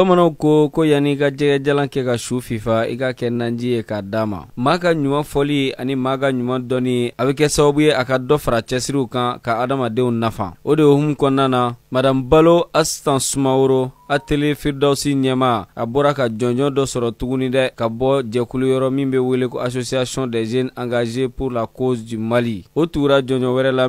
bamananw ko ko yanni i ka jɛgɛjalan kɛ ka su fifa i k'a kɛ nanji ye k'a d'a ma maa ka ɲuman fɔli ani maa ka ɲuman dɔnni a bɛ kɛ sababu ye a ka dɔ fara cɛsiriw kan ka adamadenw nafa o de humu kɔnɔna na madam balo asitan sumaworo atelier firdausi ɲɛma a bɔra ka jɔnjɔn dɔ sɔrɔ tuguni dɛ ka bɔ jɛkulu yɔrɔ min bɛ wele ko association des jeunes engagés pour la cause du mali o tugura jɔnjɔn wɛrɛ la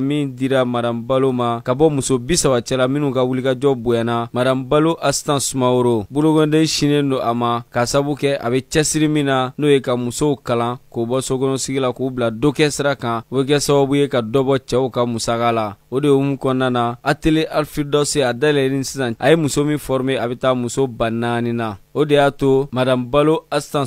min dira madam balo ma ka bɔ muso bi saba cɛla minnu ka wulikajɔ bonyana madam balo asitan sumaworo bologɔnden sinen don a ma k'a sabu kɛ a bɛ cɛsiri min na n'o ye ka musow kalan k'o bɔ sokɔnɔsigi la k'u bila dokɛ sira kan o bɛ kɛ sababu ye ka dɔ bɔ cɛw ka musaka la o de humu kɔnɔna na atele alfiridɔse a dayɛlɛlen sisan a ye muso min fɔrme a bɛ taa muso ba naani na o de y'a to madam balo asitan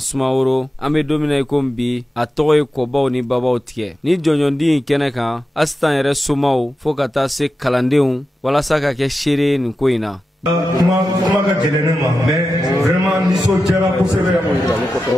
sumaworo an be don mina i komi bi a tɔgɔ ye kɔbaw ni babaw tigɛ ni jɔnjɔndi ɲi kɛnɛ kan asitan yɛrɛ somaw fɔɔ ka taa se kalandenw walasa ka kɛ seere ye nin ko ɲi na kuma kuma ka gɛlɛn ne ma mɛ vraiment nisɔndiyara kosɛbɛ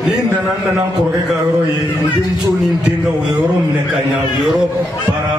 ni n nana n nana n kɔrɔkɛ ka yɔrɔ ye n denmuso ni n denkɛ u ye yɔrɔ minɛ ka ɲa u ye yɔrɔ baara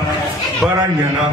baara ɲana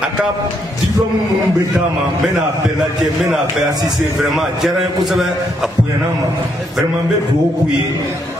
a ka diplɔmu minnu bɛ d'a ma n bɛ n'a bɛɛ lajɛ n bɛ n'a bɛɛ asise vraiment a diyara n ye kosɛbɛ a bonyana ma vraiment n bɛ dugawu k'u ye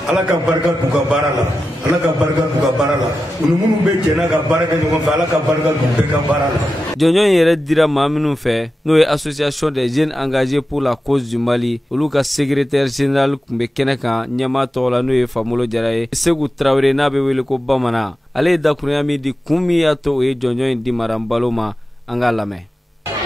ala ka barika d'u ka baara la ala ka barika d'u ka baara la u ni minnu bɛ jɛna ka baara kɛ ɲɔgɔn fɛ ala ka barika d'u bɛɛ ka baara la. jɔnjɔn in yɛrɛ dira maa minnu fɛ n'o ye association des jeunes engagés pour la cause du mali olu ka secrétaire général tun bɛ kɛnɛ kan ɲɛmaa tɔgɔ la n'o ye famolo jara ye segu tarawele n'a bɛ wele ko bamanan. ale ye dakurunya min di kun min y'a to o ye jɔnjɔn in di maran balo ma an k'a lamɛn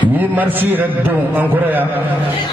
ni marisi yɛrɛ don an kɔrɔ yan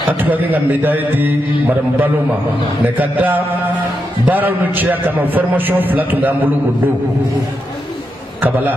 an tun ka kɛ ka medaye di maran balo ma mɛ ka da baaraw ni cɛya kama fɔrɔmasiyɔn fila tun bɛ an bolo o don kabala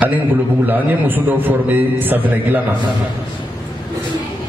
ani ngolobugu la an ye muso dɔw fɔrɔme safinɛ dilan na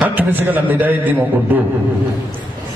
an tun bɛ se ka na medaye di ma o don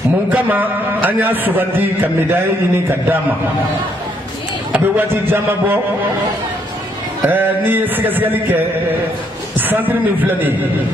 mun kama an y'a sugandi ka medaye ɲini ka d'a ma a bɛ waati caman bɔ ɛɛ n'i ye sɛgɛsɛgɛli kɛ santiri min filɛ nin ye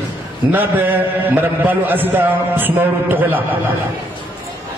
n'a bɛ madame balo asita sumaworo tɔgɔ la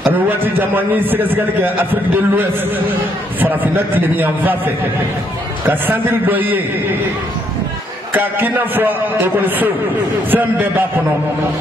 a bɛ waati caman ni sɛgɛsɛgɛli kɛ afiriki de l'ouest farafinna tilebinyanfan fɛ ka santiri dɔ ye k'a k'i n'a fɔ ekɔliso fɛn bɛɛ b'a kɔnɔ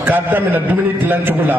k'a daminɛ dumuni dilan cogo la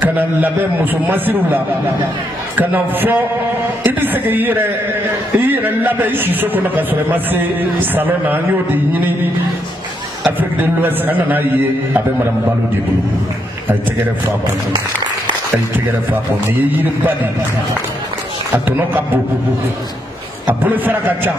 ka na labɛn muso masiriw la ka na fɔ i bɛ se k'i yɛrɛ i yɛrɛ labɛn i siso kɔnɔ ka sɔrɔ i ma se salon na an y'o de ɲini afiriki de l'ouest an nana ye a bɛ madamu balo de bolo a ye tɛgɛrɛ fa kɔ a ye tɛgɛrɛ fa kɔ nin ye yiriba de ye a tɔnɔ ka bon. a bolo fara ka ca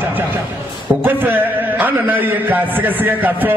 o kɔfɛ an nana ye k'a sɛgɛsɛgɛ ka fɔ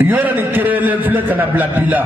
yɔrɔ nin kereyelen filɛ ka na bila bi la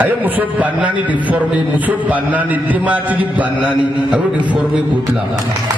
a ye muso ba naani de fɔrɔme muso ba naani denbayatigi ba naani a y'o de fɔrɔme k'o bila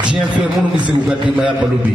diɲɛ fɛ minnu bɛ se k'u ka denbaya balo bi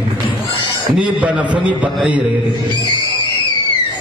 n'i banna fɔ n'i bana i yɛrɛ yɛrɛ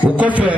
o kɔfɛ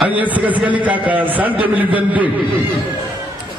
an ye sɛgɛsɛgɛli k'a kan san 2022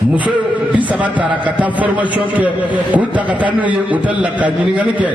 muso bi saba taara ka taa formation kɛ k'u ta ka taa n'u ye hôtel la ka ɲininkali kɛ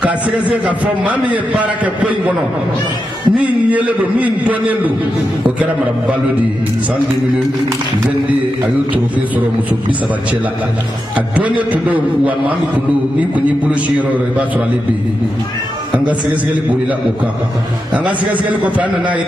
k'a sɛgɛsɛgɛ k'a fɔ maa min ye baara kɛ ko in kɔnɔ min yelen don min dɔnnen don o kɛra maramu balo de ye san 2022 a y'o trophée sɔrɔ muso bi saba cɛ la a dɔnnen tun don wa maa min tun don n'i kun y'i bolo si yɔrɔ yɔrɔ i b'a sɔrɔ ale bɛ yen an ka sɛgɛsɛgɛli bolila o kan an ka sɛgɛsɛgɛli kɔfɛ an nana ye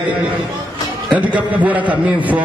handicap bɔra ka min fɔ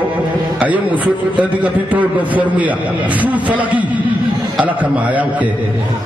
a ye muso handicaptɔw dɔ forme yan fu falaki ala kama a y'aw kɛ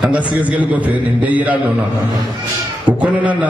an ka sɛgɛsɛgɛli kɔfɛ nin bɛɛ yera nɔ na o kɔnɔna na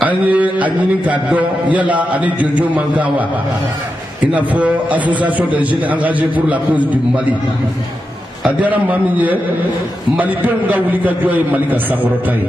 an ye a ɲini k'a dɔn yala ani jojo man kan wa i n'a fɔ association des jeunes engagés pour la cause du mali a diyara maa min ye malidenw ka wulikajɔ ye mali ka sankɔrɔta ye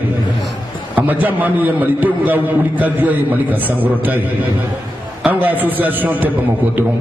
a ma diya maa min ye malidenw ka wulikajɔ ye mali ka sankɔrɔta ye an ka association tɛ bamakɔ dɔrɔn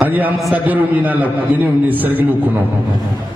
an ye anbasadɛriw ɲini a la minnu ni sɛrigiliw kɔnɔ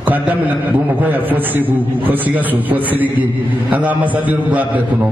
k'a daminɛ bamakɔ yan fɔ segu fɔ sikaso fɔ serige an ka anbasadɛriw b'a bɛɛ kɔnɔ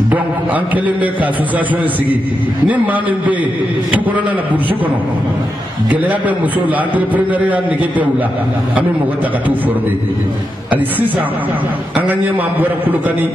donc an kɛlen bɛ ka association in sigi ni maa min bɛ yen tu kɔnɔna na burusi kɔnɔ gɛlɛya bɛ musow la entrepreneuriya nege bɛ u la an bɛ mɔgɔ ta ka t'u former hali sisan an ka ɲɛmaa an bɔra kolokani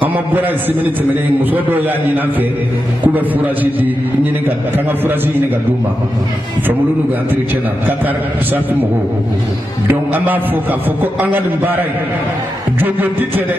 an ma bɔra yen semini tɛmɛnen muso dɔw y'a ɲini an fɛ k'u bɛ furazi di ɲini ka k'an ka furazi ɲini ka d'u ma famulu n'u bɛ entretien na Qatar safi mɔgɔw donc an b'a fɔ k'a fɔ ko an ka nin baara in jɔnjɔn ti tɛ dɛ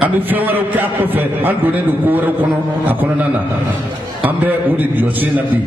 an bɛ fɛn wɛrɛw kɛ a kɔfɛ an donnen don ko wɛrɛw kɔnɔ a kɔnɔna na an bɛ o de jɔsen na bi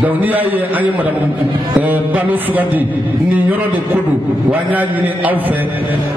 donc n'i y'a ye an ye madamu eh, balo sugandi nin yɔrɔ de ko don wa an y'a ɲini aw fɛ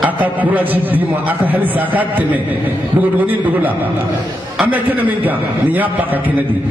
a ka kuraji di ma a ka halisa a ka dɛmɛ dogodogoni dogo la an bɛ kɛnɛ min kan nin y'a ba ka kɛnɛ de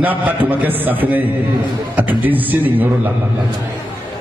n'a ba tun ma kɛ safinɛ ye a tun tɛ se nin yɔrɔ la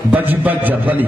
bajiba jabali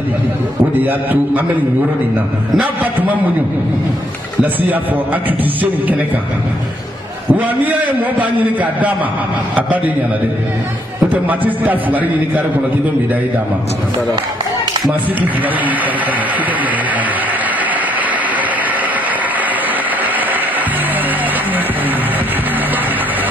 o de y'a to an bɛ nin yɔrɔ nin na n'a ba tuma muɲu lasi y'a fɔ a tun tɛ se nin kɛnɛ kan wa n'i y'a ye mɔgɔ b'a ɲini k'a d'a ma a ba de ɲɛna dɛ n'o tɛ maa tɛ taa fugari ɲini kari kɔnɔ k'i bɛ medayi d'a ma maa si tɛ fugari ɲini kari kɔnɔ k'i bɛ medayi d'a ma.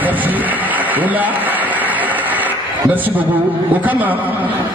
Merci. Hola. merci beaucoup o kama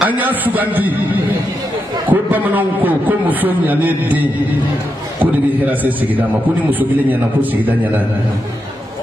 an y'a sugandi ko bamananw ko ko muso ɲalen den ko de bɛ hɛrɛ se sigida ma ko ni muso kelen ɲɛna ko sigida ɲɛna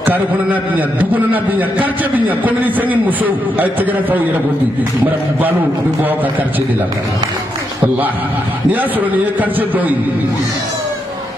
kari kɔnɔna bɛ ɲa du kɔnɔna bɛ ɲa quartier bɛ ɲa commune fɛngɛ musow a ye tɛgɛrɛ f'aw yɛrɛ ko bi marabu balo bɛ bɔ aw ka quartier de la walahi n'i y'a sɔrɔ nin ye quartier dɔw ye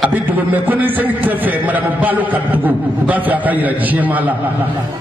a bɛ dugu mɛ ko ni sɛgin tɛ fɛ madamu balo ka dugu u b'a fɛ a ka yira diɲɛmaa la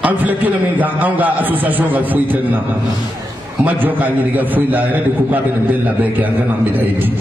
an filɛ kelen min kan anw ka association ka foyi tɛ nin na n ma jɔ k'a ɲininka foyi la a yɛrɛ de ko k'a bɛ nin bɛɛ labɛn kɛ an kana n bila ye di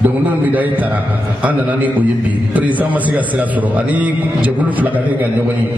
donc n'o bila ye tara an nana ni o ye bi président ma se ka sira sɔrɔ ani jɛkulu fila ka kɛ ka ɲɔgɔn ye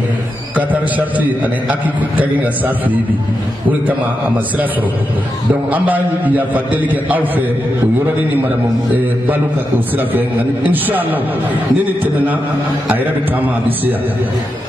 Qatar Charti ani Aki Kagin ka sa fili bi o de kama a ma sira sɔrɔ donc an b'a yafa deli kɛ aw fɛ o yɔrɔnin ni madamu eh, balo ka o sira fɛ nka ni inshallah ni ni tɛmɛna a yɛrɛ bɛ taama a bɛ se yan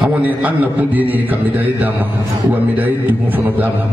an kɔni an nakun de ye nin ye ka medaye d'a ma wa medaye degun fana d'a ma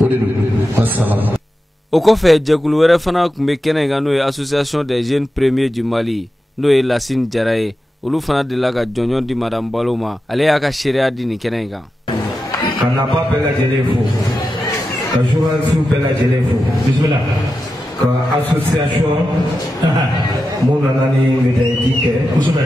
o de don wasalaam o kɔfɛ jɛkulu wɛrɛ fana tun bɛ kɛnɛ in kan n'o ye association des jeunes premiers du mali n'o ye lasini jara ye olu fana delila ka jɔnjɔn di madame balo ma ale y'a ka seereya di nin kɛnɛ in kan ka naba bɛɛ lajɛlen fo ka journalisiw bɛɛ lajɛlen fo bisimila ka association mun nana ni medayidi kɛ kosɛbɛ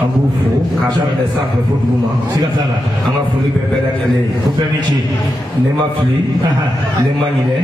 an b'u fo k'a daminɛ sanfɛ fo duguma siga t'a la an ka foli bɛ bɛɛ lajɛlen ye ko bɛɛ ni ce ne ma fili ne ma ɲinɛ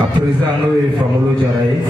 a perezan n'o ye famolo jara ye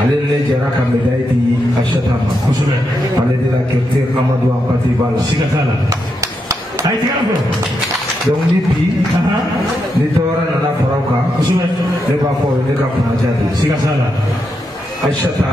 ale ni ne jara ka medayi di asata ma ale de la kɛrɛte amadu anpati b'a la siga t'a la a ye tigɛ fɔ donc ni bi ni dɔ wɛrɛ nana fara o kan ne b'a fɔ o ye ne ka kunnadiya de ye siga t'a la asata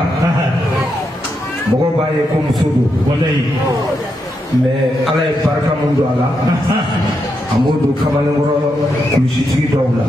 mɔgɔw b'a ye ko muso don walayi mais ala ye barika mun don a la a m'o don kamalenkɔrɔ kulusitigi dɔw la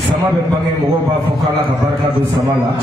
sama bɛ bange mɔgɔw b'a fɔ k'ala ka barika don sama la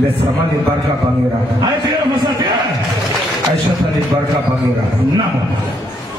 mɛ sama ni barika bangera ayisata ni barika bangera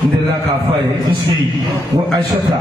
n delila k'a fɔ a ye ko ayisata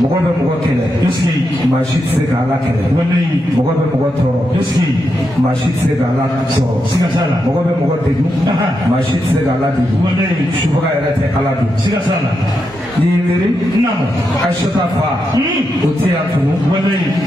mɔgɔ bɛ mɔgɔ kɛlɛ maa si tɛ se ka ala kɛlɛ mɔgɔ bɛ mɔgɔ tɔɔrɔ maa si tɛ se ka ala sɔrɔ mɔgɔ bɛ mɔgɔ degun maa si tɛ se ka ala degun subaga yɛrɛ tɛ ala don n'i y'i miiri ayisata fa o tɛ yan tugun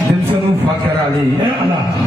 denmisɛnninw fa kɛra ale ye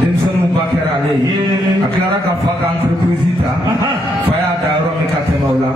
denmisɛnninw ba kɛra ale ye a tilara ka fa ka entreprise ta. fa y'a da yɔrɔ min ka tɛmɛ o la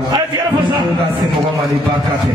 musow ka se mɔgɔ ma ni barika tɛ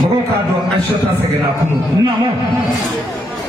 mɔgɔw k'a dɔn aisata sɛgɛnna kunu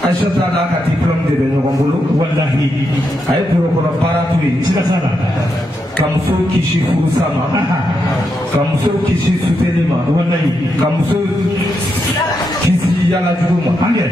aisata n'a ka diplɔme de bɛ ɲɔgɔn bolo a ye bolokɔrɔ baara to yen ka musow kisi furusa ma ka muso kisi suteni ma walayi ka muso kisi yalajugu ma an kɛ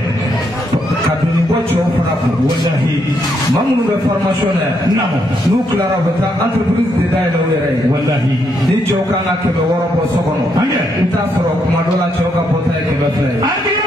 ka doni bɔ cɛw fana kun walahi maa minnu bɛ formation na yan naamu n'u tilara u bɛ taa entreprise de dayɛlɛ u yɛrɛ ye walahi ni cɛw kan ka kɛmɛ wɔɔrɔ bɔ so kɔnɔ an kɛ i bɛ taa sɔrɔ kuma dɔ la cɛw ka bɔta ye kɛmɛ fila ye an kɛ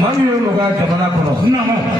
maa min y'o nɔgɔya jamana kɔnɔ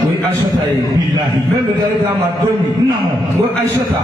o ye ayisata ye bilahi bɛɛ bɛ dali d'a ma don min ko ayisata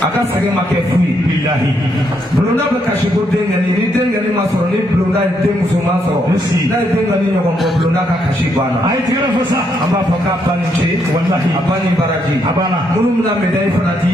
a ka sɛgɛn ma kɛ fu ye bilahi bulonda bɛ kasi ko den kɛli ni den kɛli ma sɔrɔ ni bulonda ye den musoman sɔrɔ n'a ye den kɛli ɲɔgɔn bɔ bulonda ka kasi banna a ye tigɛrɛ fɔ sa an b'a fɔ k'a ba ni ce walahi a ba ni baraji a banna minnu bɛna medayi fana di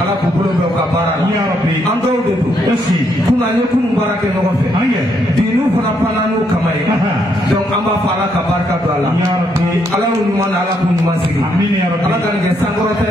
ala k'u bolo bɛn u ka baara la an dɔw de don kunna an ye kunun baara kɛ ɲɔgɔn fɛ bi n'u fana panna n'u kama ye donc an b'a fɔ ala ka barika don a la ala y'u ɲuman na ala k'u ɲuman sigi ala ka nin kɛ sankɔrɔ tɛ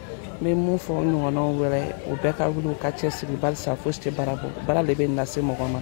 n bɛ mun fɔ ɲɔgɔnnaw wɛrɛ o bɛɛ ka wuli u ka cɛsiri barisa fosi tɛ baara bɔ baara de bɛ nin lase mɔgɔ ma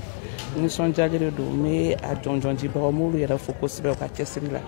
nisɔndiyali de don n bɛ a jɔnjɔndibagaw n b'olu yɛrɛ fo kosɛbɛ u ka cɛsiri la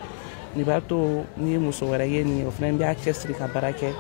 nin b'a to ni muso wɛrɛ ye nin ye o fana b'a cɛsiri ka baara kɛ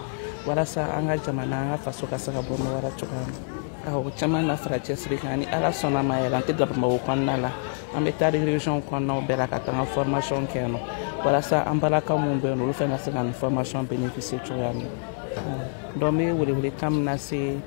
walasa an ka jamana an ka faso ka se ka bɔ nɔgɔya cogoya min awɔ caman na fara cɛsiri kan ni ala sɔnna ma yɛrɛ an tɛ bila bamakɔ kɔnɔna la an bɛ taa région kɔnɔnaw bɛɛ la ka taa an ka formation kɛ yen nɔ walasa an balaka minnu bɛ yen nɔ olu fana ka se ka nin formation bénéficier cogoya min na donc n bɛ welewelekan min lase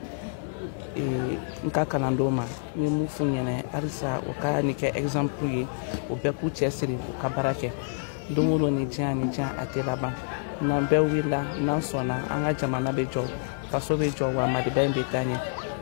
n ka kalandenw ma n ye mun f'u ɲɛna halisa u ka nin kɛ exemple ye u bɛɛ k'u cɛ siri u ka baara kɛ don o don ni diɲɛ ni diɲɛ a tɛ laban n'an bɛɛ wulila n'an sɔnna an ka jamana bɛ jɔ faso bɛ jɔ wa maliba in bɛ taa ɲɛ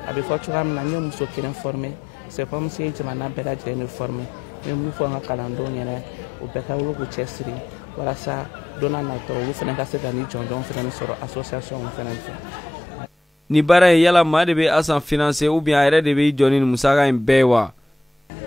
a bɛ fɔ cogoya min na n ye muso kelen forme c'est comme si jamana bɛɛ lajɛlen bɛ forme n bɛ min fɔ n ka kalandenw ɲɛna u bɛɛ ka wuli k'u cɛsiri walasa don n'a natɔ olu fana ka se ka ni jɔnjɔn fana sɔrɔ association fana fɛ ni baara in yala maa de bɛ asan finanse ubiyɛn a yɛrɛ de bɛ i jɔ ni nin musaka in bɛɛ ye wa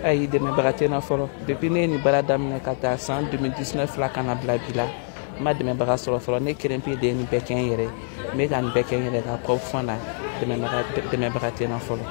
a y'i dɛmɛbaga tɛ na fɔlɔ depuis ne ye nin baara daminɛ ka taa san 2019 la ka na bila bi la n ma dɛmɛbaga sɔrɔ fɔlɔ ne kelen pe de ye nin bɛɛ kɛ n yɛrɛ n bɛ ka nin bɛɛ kɛ n yɛrɛ ka kɔ fan na dɛmɛbaga tɛ na fɔlɔ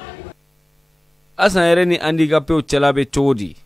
asan yɛrɛ ni handicapéw cɛla bɛ cogo di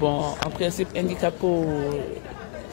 bon en principe handicapéw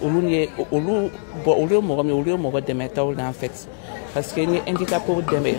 olu ye olu bɔn olu ye mɔgɔ min olu ye mɔgɔ dɛmɛtaw la en fait parce que ni handicapw dɛmɛ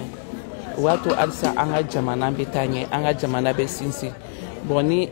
o b'a to halisa an ka jamana bɛ taa ɲɛ an ka jamana bɛ sinsin bɔn ni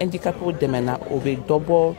handicapw dɛmɛna o bɛ dɔ bɔ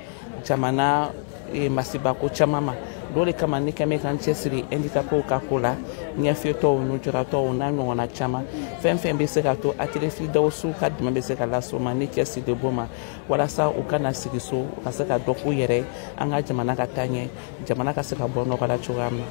jamana eh, masibako caman ma dɔ de kama ne kɛmɛ ka n cɛsiri handicapw ka ko la ɲɛfiyetɔw nujuratɔw n'a ɲɔgɔnna caman fɛn fɛn bɛ se ka to atirisi dawusu ka dɛmɛ bɛ se ka laso ma ne cɛsiri de bɔ ma walasa u kana sigi so u ka se ka dɔ k'u yɛrɛ an ka jamana ka taa ɲɛ jamana ka se ka bɔ nɔgɔla cogoya min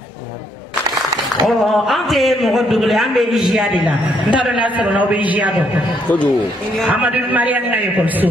ɔ an tɛ mɔgɔ dogole an bɛ iziya de la n t'a dɔn n'a sɔrɔ n'aw bɛ iziya dɔn kojugu amadu mariyamu ka ekɔliso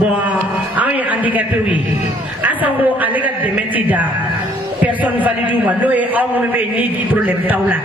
bɔn anw ye andikapew ye asan ko ale ka dɛmɛ ti da personne valide ma n'o ye aw minnu bɛ yen ni problème t'aw la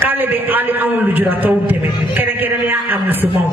k'ale bɛ ale anw lujuratɔw dɛmɛ kɛrɛnkɛrɛnnenya a musomanw